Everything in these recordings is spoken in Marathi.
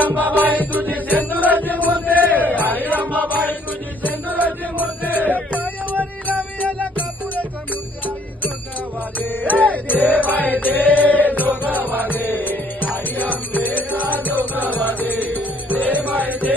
अंबाबाई तुझी सेंदुराची मूर्ती. आई अंबाबाई तुझी सेंदुराची मूर्ती. पायावरी लावी याला कापुराचा मूर्ती आई जोगवादे दे बाई दे बाई दे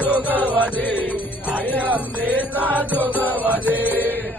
जोगवादे आई अंबेचा जोगवादे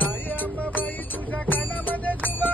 आई अंबाबाई तुझ्या कानामध्ये जुबा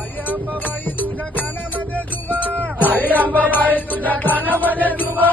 आई अंबाबाई तुझ्या कानामध्ये जुबा आई अंबाबाई तुझ्या कानामध्ये तुबा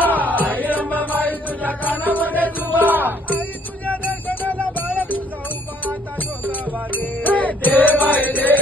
आई अंबाबाई तुझ्या कानामध्ये तुबा आई तुझ्या दर्शनाला बाळ तुझा उभा. आता जोगवादे दे बाई दे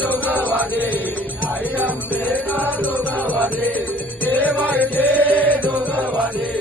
जोगवादे आई अंबेचा जोगवादे दे बाई दे जोगवादे